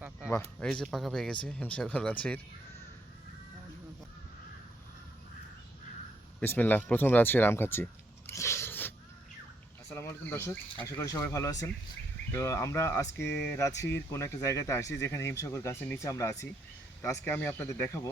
বাহ এই যে পাকা পেয়ে গেছে হিমসাগর রাজশাহীর বিসমিল্লাহ প্রথম রাজশাহীর আম খাচ্ছি। আসসালামু আলাইকুম দর্শক আশা করি সবাই ভালো আছেন। তো আমরা আজকে রাজশাহীর কোনো একটা জায়গাতে আসি যেখানে হিমসাগর গাছের নিচে আমরা আছি। তো আজকে আমি আপনাদের দেখাবো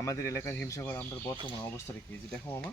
আমাদের এলাকার হিমসাগর আমরার বর্তমান অবস্থাটা কি? যে দেখো মামা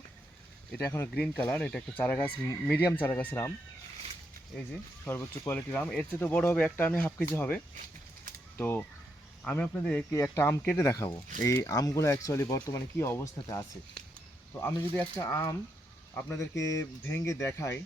এটা এখনও গ্রিন কালার এটা একটা চারা গাছ মিডিয়াম চারা গাছের আম। এই যে সর্বোচ্চ কোয়ালিটির আম এর চেয়ে তো বড় হবে একটা আমি হাফ কেজি হবে। তো আমি আপনাদেরকে একটা আম কেটে দেখাবো। এই আমগুলো অ্যাকচুয়ালি বর্তমানে কি অবস্থাতে আছে। তো আমি যদি একটা আম আপনাদেরকে ভেঙে দেখাই।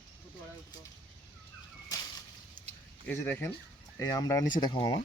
এই যে দেখেন, এই আমটা নিচে দেখো মামা।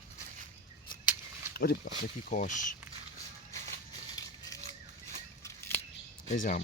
ওরে বাপরে, কি কষ। এই যে আম।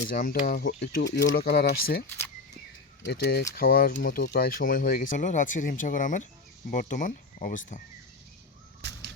এই যে আমটা একটু ইয়েলো কালার আসছে। এতে খাওয়ার মতো প্রায় সময় হয়ে গেছে। হলো রাজশাহীর হিমসাগর আমের বর্তমান অবস্থা।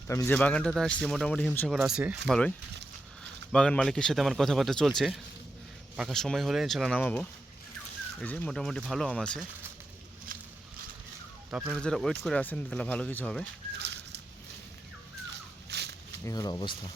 তো আমি যে বাগানটাতে আসছি, মোটামুটি হিমসাগর আছে, ভালোই। বাগান মালিকের সাথে আমার কথাবার্তা চলছে। পাকার সময় হলে ইনশাল্লাহ নামাবো। এই যে মোটামুটি ভালো আম আছে। তো আপনারা যারা ওয়েট করে আছেন, তাহলে ভালো কিছু হবে। এই হলো অবস্থা।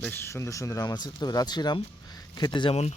বেশ সুন্দর সুন্দর আম আছে। তবে রাজশির আম খেতে যেমন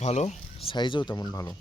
ভালো সাইজেও তেমন ভালো।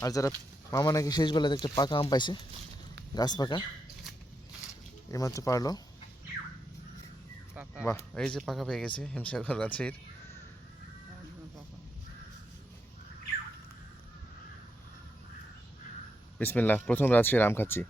আর যারা মামা নাকি শেষ বেলাতে একটা পাকা আম পাইছে। গাছ পাকা। এইমাত্র পারল। বাহ এই যে পাকা পেয়ে গেছে হিমসাগর রাজশাহীর পাকা বিসমিল্লাহ প্রথম রাজশাহীর আম খাচ্ছি।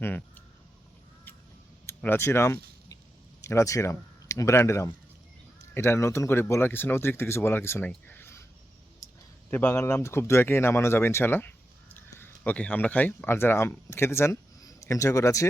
হুম। রাজশাহীর আম রাজশাহীর আম ব্র্যান্ডের আম। এটা নতুন করে বলার কিছু না অতিরিক্ত কিছু বলার কিছু নাই। তো বাগানের আম খুব দু একে নামানো যাবে ইনশাল্লাহ ওকে, আমরা খাই। আর যারা আম খেতে চান, হিমসাগর রাছি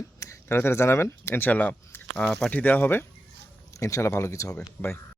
তারা তারা জানাবেন। ইনশাল্লাহ পাঠিয়ে দেওয়া হবে। ইনশাল্লাহ ভালো কিছু হবে। বাই